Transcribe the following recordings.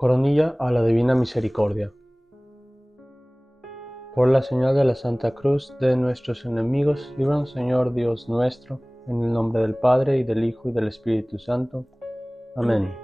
Coronilla a la Divina Misericordia. Por la señal de la Santa Cruz de nuestros enemigos, líbranos Señor Dios nuestro, en el nombre del Padre y del Hijo y del Espíritu Santo. Amén.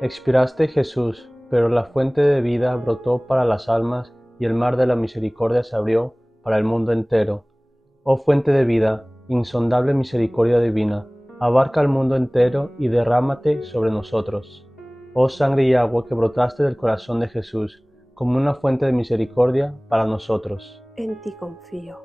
Expiraste Jesús, pero la fuente de vida brotó para las almas y el mar de la misericordia se abrió para el mundo entero. Oh fuente de vida, insondable misericordia divina, abarca el mundo entero y derrámate sobre nosotros. Oh sangre y agua que brotaste del corazón de Jesús, como una fuente de misericordia para nosotros. En ti confío.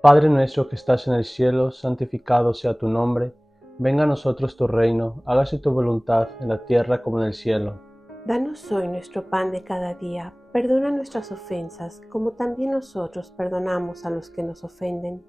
Padre nuestro que estás en el cielo, santificado sea tu nombre, venga a nosotros tu reino, hágase tu voluntad en la tierra como en el cielo. Danos hoy nuestro pan de cada día, perdona nuestras ofensas, como también nosotros perdonamos a los que nos ofenden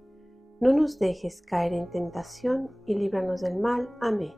no nos dejes caer en tentación y líbranos del mal. Amén.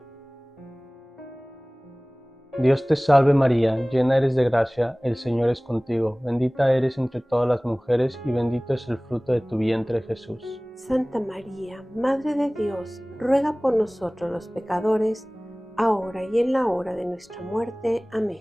Dios te salve María, llena eres de gracia, el Señor es contigo, bendita eres entre todas las mujeres y bendito es el fruto de tu vientre Jesús. Santa María, Madre de Dios, ruega por nosotros los pecadores, ahora y en la hora de nuestra muerte. Amén.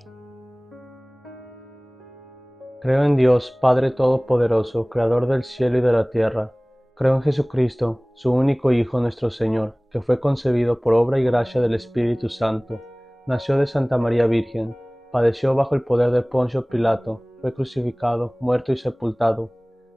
Creo en Dios, Padre Todopoderoso, Creador del cielo y de la tierra Creo en Jesucristo, su único Hijo nuestro Señor, que fue concebido por obra y gracia del Espíritu Santo, nació de Santa María Virgen, padeció bajo el poder de Poncio Pilato, fue crucificado, muerto y sepultado,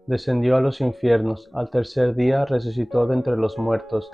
descendió a los infiernos, al tercer día resucitó de entre los muertos,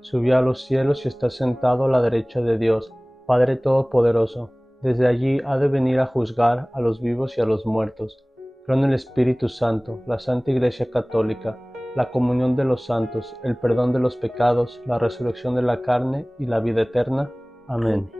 subió a los cielos y está sentado a la derecha de Dios, Padre Todopoderoso, desde allí ha de venir a juzgar a los vivos y a los muertos. Creo en el Espíritu Santo, la Santa Iglesia Católica, la comunión de los santos, el perdón de los pecados, la resurrección de la carne y la vida eterna. Amén.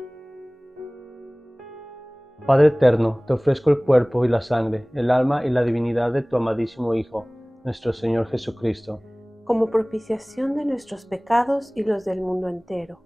Padre eterno, te ofrezco el cuerpo y la sangre, el alma y la divinidad de tu amadísimo Hijo, nuestro Señor Jesucristo, como propiciación de nuestros pecados y los del mundo entero.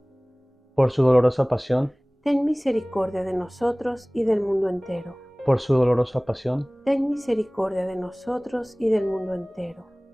Por su dolorosa pasión, ten misericordia de nosotros y del mundo entero. Por su dolorosa pasión, ten misericordia de nosotros y del mundo entero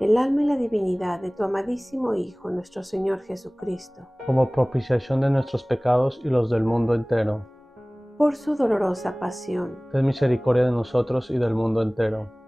el alma y la divinidad de tu amadísimo Hijo, nuestro Señor Jesucristo, como propiciación de nuestros pecados y los del mundo entero. Por su dolorosa pasión, ten misericordia de nosotros y del mundo entero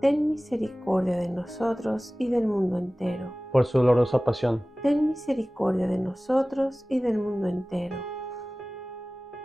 Ten misericordia de nosotros y del mundo entero. por su dolorosa pasión. Ten misericordia de nosotros y del mundo entero.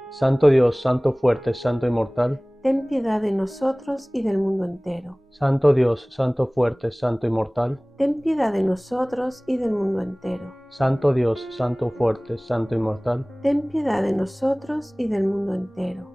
Santo Dios, Santo fuerte, Santo inmortal, Ten piedad de nosotros y del mundo entero. Santo Dios, Santo fuerte, Santo inmortal, Ten piedad de nosotros y del mundo entero. Santo Dios, Santo fuerte, Santo inmortal, Ten piedad de nosotros y del mundo entero.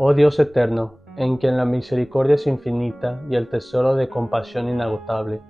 Oh Dios eterno, en quien la misericordia es infinita y el tesoro de compasión inagotable,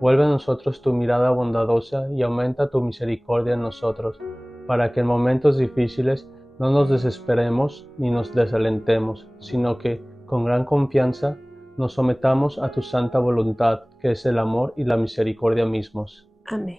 vuelve a nosotros tu mirada bondadosa y aumenta tu misericordia en nosotros, para que en momentos difíciles no nos desesperemos ni nos desalentemos, sino que, con gran confianza, nos sometamos a tu santa voluntad, que es el amor y la misericordia mismos. Amén.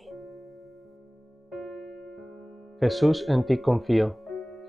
Jesús, en ti confío.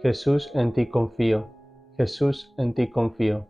Jesús, en ti confío. Jesús, en ti confío.